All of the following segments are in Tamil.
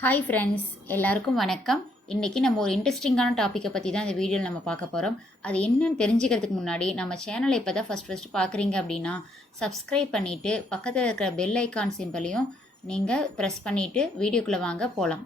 ஹாய் ஃப்ரெண்ட்ஸ் எல்லாருக்கும் வணக்கம். இன்றைக்கி நம்ம ஒரு இன்ட்ரெஸ்டிங்கான டாப்பிக்கை பற்றி தான் இந்த வீடியோவில் நம்ம பார்க்க போகிறோம் அது என்னன்னு தெரிஞ்சுக்கிறதுக்கு முன்னாடி நம்ம சேனலை இப்போ தான் ஃபஸ்ட் ஃபஸ்ட்டு பார்க்குறீங்க அப்படின்னா சப்ஸ்கிரைப் பண்ணிவிட்டு பக்கத்தில் இருக்கிற பெல் ஐக்கான் சிம்பிளையும் நீங்கள் ப்ரெஸ் பண்ணிவிட்டு வீடியோக்குள்ளே வாங்க போகலாம்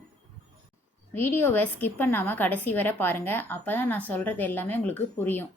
வீடியோவை ஸ்கிப் பண்ணாமல் கடைசி வரை பாருங்கள் அப்போ தான் நான் சொல்கிறது எல்லாமே உங்களுக்கு புரியும்.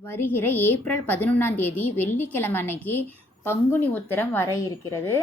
வருகிற ஏப்ரல் பதினொன்றாம் தேதி வெள்ளிக்கிழமை அன்னைக்கு பங்குனி உத்திரம் வர இருக்கிறது.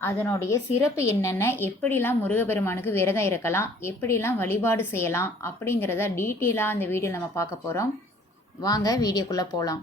அதனுடைய சிறப்பு என்னென்ன? எப்படிலாம் முருகப்பெருமானுக்கு விரதம் இருக்கலாம்? எப்படிலாம் வழிபாடு செய்யலாம்? அப்படிங்கிறத டீட்டெயிலாக அந்த வீடியோ நம்ம பார்க்க போகிறோம் வாங்க வீடியோக்குள்ளே போகலாம்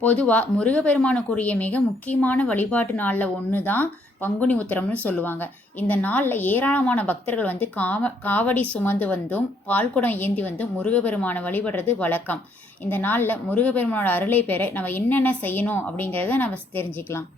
பொதுவாக முருகப்பெருமானுக்குரிய மிக முக்கியமான வழிபாட்டு நாளில் ஒன்று தான் பங்குனி உத்திரம்னு சொல்லுவாங்க. இந்த நாளில் ஏராளமான பக்தர்கள் வந்து காவ காவடி சுமந்து வந்தும் பால்குடம் ஏந்தி வந்தும் முருகப்பெருமானை வழிபடுறது வழக்கம். இந்த நாளில் முருகப்பெருமானோட அருளை பெற நம்ம என்னென்ன செய்யணும் அப்படிங்கிறத நம்ம தெரிஞ்சுக்கலாம்.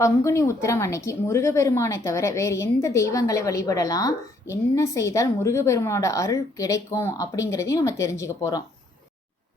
பங்குனி உத்திரம் அன்னைக்கு முருகப்பெருமானை தவிர வேறு எந்த தெய்வங்களை வழிபடலாம்? என்ன செய்தால் முருகப்பெருமானோட அருள் கிடைக்கும்? அப்படிங்கிறதையும் நம்ம தெரிஞ்சுக்க போகிறோம்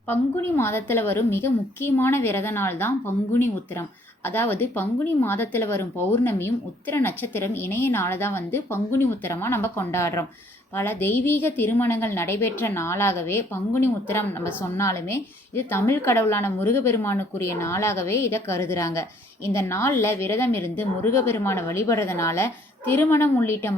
பங்குனி மாதத்தில் வரும் மிக முக்கியமான விரத நாள் தான் பங்குனி உத்திரம். அதாவது பங்குனி மாதத்தில் வரும் பௌர்ணமியும் உத்திர நட்சத்திரம் இணைய நாள் தான் வந்து பங்குனி உத்திரமாக நம்ம கொண்டாடுறோம். பல தெய்வீக திருமணங்கள் நடைபெற்ற நாளாகவே பங்குனி உத்திரம் நம்ம சொன்னாலுமே இது தமிழ் கடவுளான முருகப்பெருமானுக்குரிய நாளாகவே இதை கருதுறாங்க. இந்த நாளில் விரதம் இருந்து முருகப்பெருமானை வழிபடுறதுனால திருமணம் உள்ளிட்ட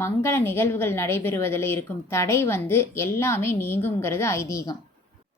மங்கள நிகழ்வுகள் நடைபெறுவதில் இருக்கும் தடை வந்து எல்லாமே நீங்குங்கிறது ஐதீகம்.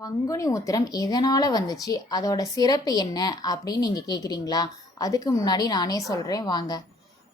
பங்குனி உத்திரம் எதனால் வந்துச்சு? அதோட சிறப்பு என்ன அப்படின்னு நீங்கள் கேட்குறீங்களா அதுக்கு முன்னாடி நானே சொல்கிறேன் வாங்க.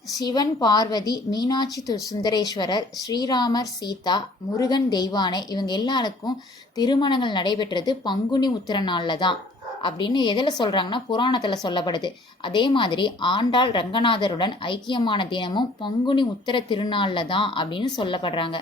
சிவன் பார்வதி மீனாட்சி து சுந்தரேஸ்வரர் ஸ்ரீராமர் சீதா முருகன் தெய்வானை இவங்க எல்லாருக்கும் திருமணங்கள் நடைபெற்றது பங்குனி உத்திர நாளில் தான் அப்படின்னு எதில் சொல்கிறாங்கன்னா புராணத்தில் சொல்லப்படுது. அதே மாதிரி ஆண்டாள் ரங்கநாதருடன் ஐக்கியமான தினமும் பங்குனி உத்திர திருநாளில் தான் அப்படின்னு சொல்லப்படுறாங்க.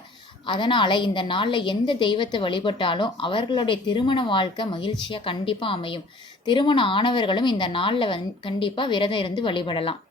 அதனால் இந்த நாளில் எந்த தெய்வத்தை வழிபட்டாலும் அவர்களுடைய திருமண வாழ்க்கை மகிழ்ச்சியாக கண்டிப்பாக அமையும். திருமண ஆனவர்களும் இந்த நாளில் வந் கண்டிப்பாக விரதம் இருந்து வழிபடலாம்.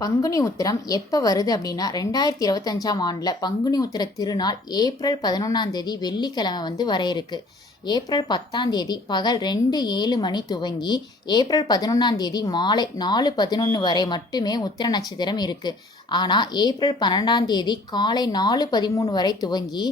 பங்குனி உத்திரம் எப்போ வருது அப்படின்னா ரெண்டாயிரத்தி இருபத்தஞ்சாம் ஆண்டில் பங்குனி உத்திர திருநாள் ஏப்ரல் பதினொன்றாம் தேதி வெள்ளிக்கிழமை வந்து வர இருக்கு. ஏப்ரல் பத்தாம் தேதி பகல் ரெண்டு ஏழு மணி துவங்கி ஏப்ரல் பதினொன்றாம் தேதி மாலை நாலு பதினொன்று வரை மட்டுமே உத்திர நட்சத்திரம் இருக்குது ஆனால் ஏப்ரல் பன்னெண்டாம் தேதி காலை நாலு பதிமூணு வரை துவங்கி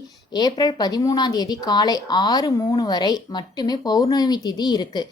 ஏப்ரல் பதிமூணாம் தேதி காலை ஆறு மூணு வரை மட்டுமே பௌர்ணமி திதி இருக்குது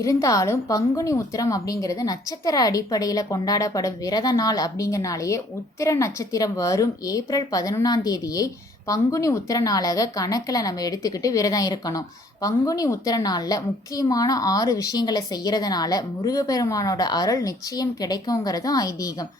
இருந்தாலும் பங்குனி உத்திரம் அப்படிங்கிறது நட்சத்திர அடிப்படையில் கொண்டாடப்படும் விரத நாள் அப்படிங்கிறனாலேயே உத்திர நட்சத்திரம் வரும் ஏப்ரல் பதினொன்றாம் தேதியை பங்குனி உத்திர நாளாக கணக்கில் நம்ம எடுத்துக்கிட்டு விரதம் இருக்கணும். பங்குனி உத்திர நாளில் முக்கியமான ஆறு விஷயங்களை செய்கிறதுனால முருகப்பெருமானோட அருள் நிச்சயம் கிடைக்குங்கிறதும் ஐதீகம்.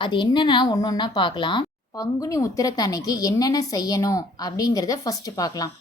அது என்னென்னா ஒன்று ஒன்றா பார்க்கலாம். பங்குனி உத்திரத்தன்னைக்கு என்னென்ன செய்யணும் அப்படிங்கிறத ஃபஸ்ட்டு பார்க்கலாம்.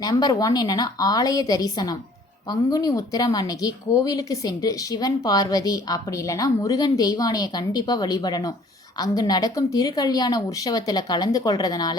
நம்பர் ஒன் என்னென்னா ஆலய தரிசனம். பங்குனி உத்திரம் அன்னைக்கு கோவிலுக்கு சென்று சிவன் பார்வதி அப்படி இல்லைன்னா முருகன் தெய்வானையை கண்டிப்பாக வழிபடணும். அங்கு நடக்கும் திருக்கல்யாண உற்சவத்தில் கலந்து கொள்றதுனால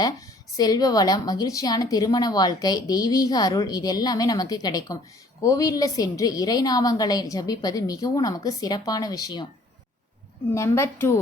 செல்வ வளம் மகிழ்ச்சியான திருமண வாழ்க்கை தெய்வீக அருள் இது எல்லாமே நமக்கு கிடைக்கும். கோவிலில் சென்று இறைநாமங்களை ஜபிப்பது மிகவும் நமக்கு சிறப்பான விஷயம். நம்பர் டூ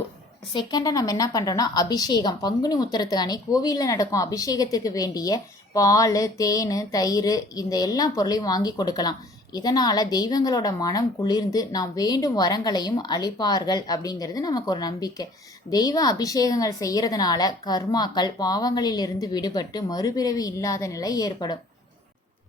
செகண்டாக நம்ம என்ன பண்ணுறோன்னா அபிஷேகம். பங்குனி உத்திரத்துக்கானே கோவிலில் நடக்கும் அபிஷேகத்துக்கு வேண்டிய பால் தேன் தயிர் இந்த எல்லா பொருளையும் வாங்கி கொடுக்கலாம். இதனால் தெய்வங்களோட மனம் குளிர்ந்து நாம் வேண்டும் வரங்களையும் அளிப்பார்கள் அப்படிங்கிறது நமக்கு ஒரு நம்பிக்கை. தெய்வ அபிஷேகங்கள் செய்கிறதுனால கர்மாக்கள் பாவங்களிலிருந்து விடுபட்டு மறுபிறவி இல்லாத நிலை ஏற்படும்.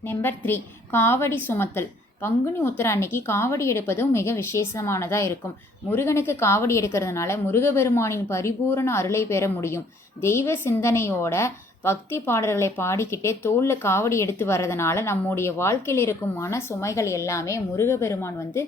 நம்பர் த்ரீ காவடி சுமத்தல். பங்குனி உத்திர அன்னைக்கு காவடி எடுப்பதும் மிக விசேஷமானதாக இருக்கும். முருகனுக்கு காவடி எடுக்கிறதுனால முருகபெருமானின் பரிபூரண அருளை பெற முடியும். தெய்வ சிந்தனையோட பக்தி பாடல்களை பாடிக்கிட்டே தோளில் காவடி எடுத்து வர்றதுனால நம்முடைய வாழ்க்கையில் இருக்கும் மன சுமைகள் எல்லாமே முருகப்பெருமான் வந்து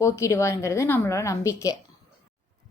போக்கிடுவாருங்கிறது நம்மளோட நம்பிக்கை.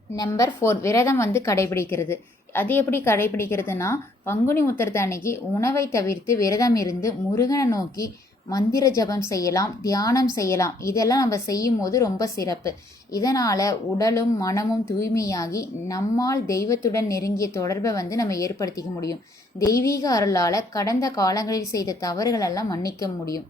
நம்பர் ஃபோர் விரதம் வந்து கடைபிடிக்கிறது. அது எப்படி கடைபிடிக்கிறதுனா பங்குனி உத்திரத்து அன்னைக்கு உணவை தவிர்த்து விரதம் இருந்து முருகனை நோக்கி மந்திர ஜபம் செய்யலாம் தியானம் செய்யலாம். இதெல்லாம் நம்ம செய்யும் போது ரொம்ப சிறப்பு. இதனால் உடலும் மனமும் தூய்மையாகி நம்மால் தெய்வத்துடன் நெருங்கிய தொடர்பை வந்து நம்ம ஏற்படுத்திக்க முடியும். தெய்வீக அருளால் கடந்த காலங்களில் செய்த தவறுகளெல்லாம் மன்னிக்க முடியும்.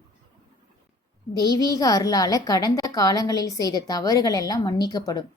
தெய்வீக அருளால் கடந்த காலங்களில் செய்த தவறுகள் எல்லாம் மன்னிக்கப்படும்.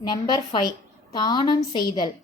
நம்பர் ஃபைவ் தானம் செய்தல்.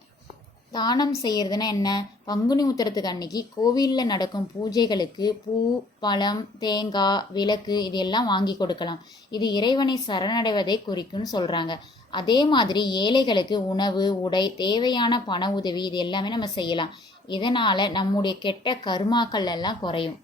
தானம் செய்கிறதுனா என்ன? பங்குனி உத்திரத்துக்கு அன்னைக்கு கோவிலில் நடக்கும் பூஜைகளுக்கு பூ பழம் தேங்காய் விளக்கு இது எல்லாம் வாங்கி கொடுக்கலாம். இது இறைவனை சரணடைவதை குறிக்கும்னு சொல்கிறாங்க அதே மாதிரி ஏழைகளுக்கு உணவு உடை தேவையான பண உதவி இது எல்லாமே நம்ம செய்யலாம். இதனால் நம்முடைய கெட்ட கர்மாக்கள் எல்லாம் குறையும்.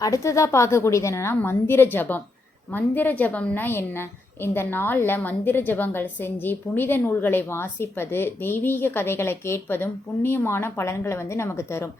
அடுத்ததாக பார்க்கக்கூடியது என்னென்னா மந்திர ஜபம். மந்திர ஜபம்னா என்ன? இந்த நாளில் மந்திர ஜபங்கள் செஞ்சு புனித நூல்களை வாசிப்பது தெய்வீக கதைகளை கேட்பதும் புண்ணியமான பலன்களை வந்து நமக்கு தரும்.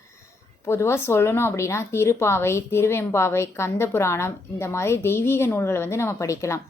பொதுவாக சொல்லணும் அப்படின்னா திருப்பாவை திருவெம்பாவை கந்த புராணம் இந்த மாதிரி தெய்வீக நூல்களை வந்து நம்ம படிக்கலாம்.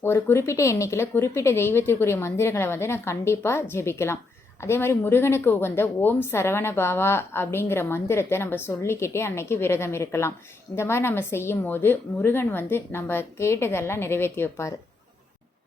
ஒரு குறிப்பிட்ட எண்ணிக்கையில் குறிப்பிட்ட தெய்வத்திற்குரிய மந்திரங்களை வந்து நான் கண்டிப்பாக ஜெபிக்கலாம். அதே மாதிரி முருகனுக்கு உகந்த ஓம் சரவண பாவா அப்படிங்கிற மந்திரத்தை நம்ம சொல்லிக்கிட்டே அன்னைக்கு விரதம் இருக்கலாம். இந்த மாதிரி நம்ம செய்யும் போது முருகன் வந்து நம்ம கேட்டதெல்லாம் நிறைவேற்றி வைப்பார்.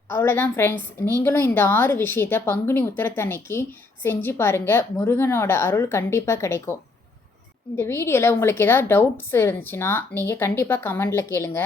அவ்வளோதான் ஃப்ரெண்ட்ஸ் நீங்களும் இந்த ஆறு விஷயத்த பங்குனி உத்தரத்தன்னைக்கு செஞ்சு பாருங்கள் முருகனோட அருள் கண்டிப்பாக கிடைக்கும். இந்த வீடியோவில் உங்களுக்கு ஏதாவது டவுட்ஸ் இருந்துச்சுன்னா நீங்கள் கண்டிப்பாக கமெண்டில் கேளுங்க.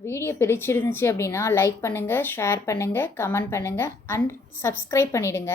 வீடியோ பிடிச்சிருந்துச்சு அப்படின்னா லைக் பண்ணுங்கள் ஷேர் பண்ணுங்கள் கமெண்ட் பண்ணுங்கள் அண்ட் சப்ஸ்கிரைப் பண்ணிவிடுங்க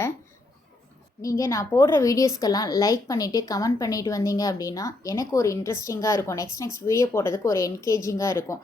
நீங்கள் நான் போடுற வீடியோஸ்க்கெல்லாம் லைக் பண்ணிவிட்டு கமெண்ட் பண்ணிட்டு வந்தீங்க அப்படின்னா எனக்கு ஒரு இன்ட்ரெஸ்டிங்காக இருக்கும். நெக்ஸ்ட் நெக்ஸ்ட் வீடியோ போடுறதுக்கு ஒரு என்கேஜிங்காக இருக்கும்.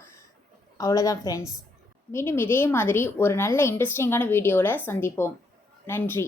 அவ்வளோதான் ஃப்ரெண்ட்ஸ் மீண்டும் இதே மாதிரி ஒரு நல்ல இன்ட்ரெஸ்டிங்கான வீடியோவில் சந்திப்போம். நன்றி.